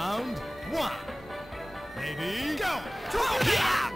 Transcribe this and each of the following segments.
Round one. Ready, go! Power attack!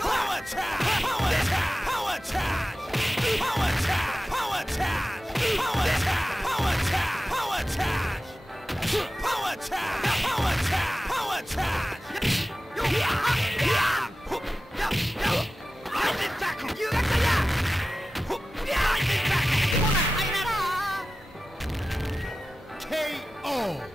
Power attack! Power attack! Power attack!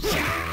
Yeah!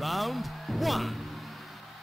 Round one.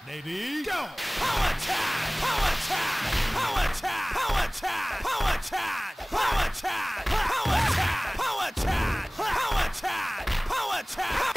Ready, go! Power attack! Power attack! Power attack! Power attack! Power attack! Power attack! Power attack! Power attack! Power attack! Power attack! Power attack!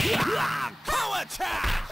Power tap! Power tap!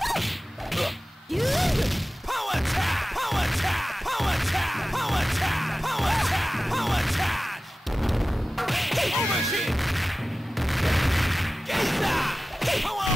Power tap! Power tap! Power tap! Power tap! Power tap! Overshin! Geza! Power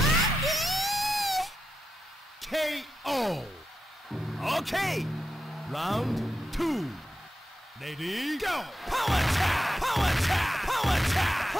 KO! Okay! Round two. Lady, go! Power tap! Power tap! Power tap!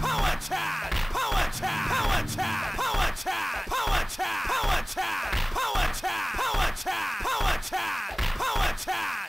Power tap! Power tap! Power attack! Power attack! Power attack! Power attack! Power attack! Power attack! Power attack! Power attack!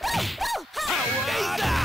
Power Geyser!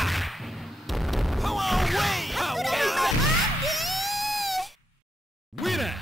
Power wave! Power! Winner.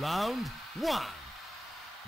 Round one.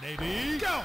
Ready, go!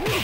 Power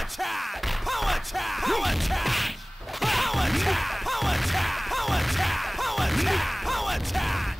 attack! Power attack! Power attack! Power attack! Power attack! Power attack! Power attack! Power attack!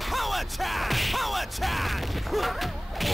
Power attack! Power attack!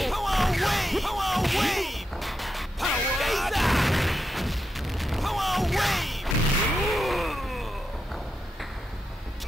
Power wave! Power wave! Power Geyser! Power wave!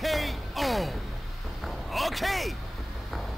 KO. Okay!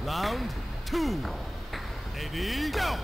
Round two. Ready, go!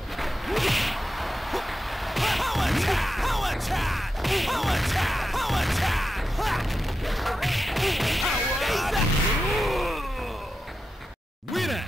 Winner.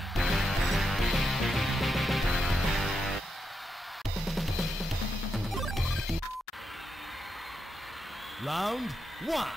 Round one.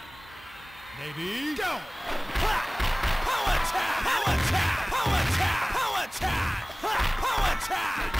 Ready, go! Power attack! Power attack! Power attack! Power attack! Power! attack!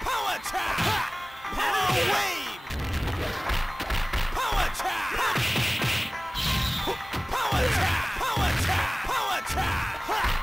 Power attack! Power wave! Power attack! Power attack! Power attack! Power attack!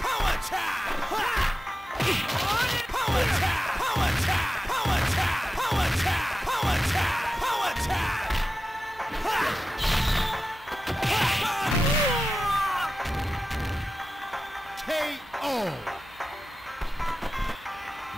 Power attack! Power attack! Power attack! Power attack! Power attack! Power attack! Power attack! KO!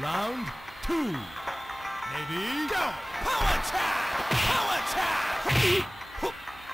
Round two. Maybe. Go! Power tap! Power tap!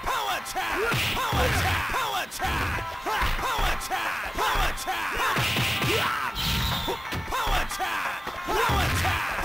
Power tap! Power tap! Power tap! Power tap! Power tap! Power tap! Power tap!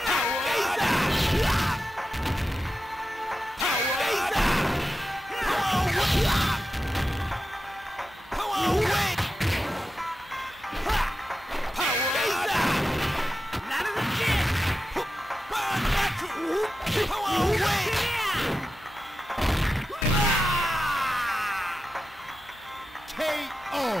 KO.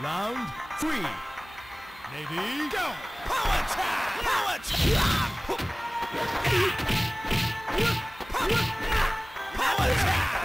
Round three. Maybe. Go. Power chop. Power chop. Power.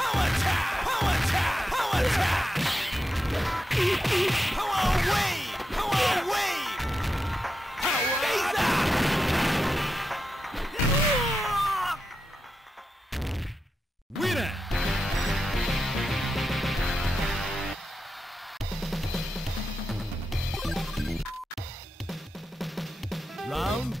round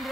Congratulations.